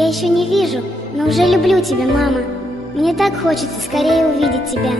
Я еще не вижу, но уже люблю тебя, мама. Мне так хочется скорее увидеть тебя,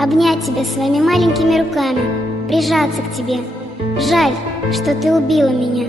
обнять тебя своими маленькими руками, прижаться к тебе. Жаль, что ты убила меня,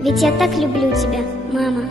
ведь я так люблю тебя, мама.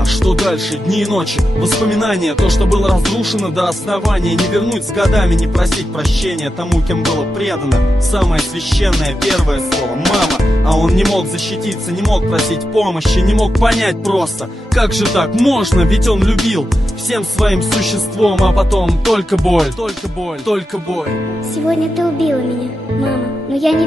А что дальше? Дни и ночи, воспоминания, то, что было разрушено до основания, не вернуть с годами, не просить прощения тому, кем было предано. Самое священное первое слово «мама», а он не мог защититься, не мог просить помощи, не мог понять просто, как же так можно, ведь он любил всем своим существом, а потом только боль, только боль, только боль. Сегодня ты убила меня, мама, но я не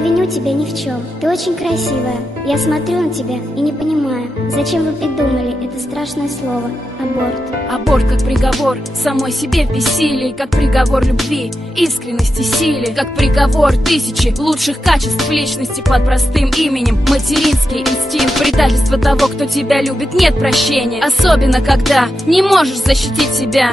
виню тебя ни в чем. Ты очень красивая. Я смотрю на тебя и не понимаю, зачем вы придумали это страшное слово «аборт». Аборт как приговор самой себе в бессилии, как приговор любви, искренности, силе, как приговор тысячи лучших качеств личности под простым именем. Материнский инстинкт, предательство того, кто тебя любит, нет прощения. Особенно, когда не можешь защитить себя,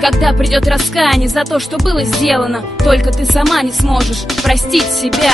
когда придет раскаяние за то, что было сделано. Только ты сама не сможешь простить себя.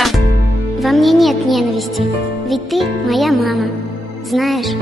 Во мне нет ненависти, ведь ты моя мама. Знаешь,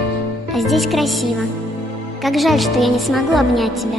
а здесь красиво. Как жаль, что я не смогу обнять тебя.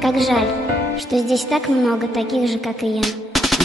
Как жаль, что здесь так много таких же, как и я.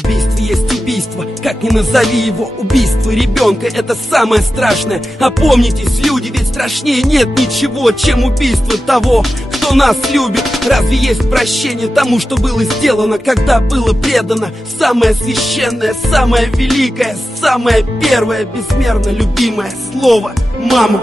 Убийство есть убийство, как ни назови его Убийство ребенка это самое страшное Опомнитесь, люди, ведь страшнее нет ничего Чем убийство того, кто нас любит Разве есть прощение тому, что было сделано Когда было предано Самое священное, самое великое Самое первое, безмерно любимое слово маму.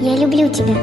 Я люблю тебя,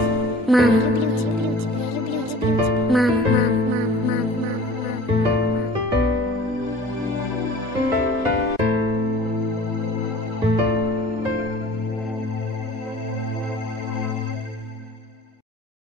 мама. Люблю тебя, люблю тебя, люблю тебя.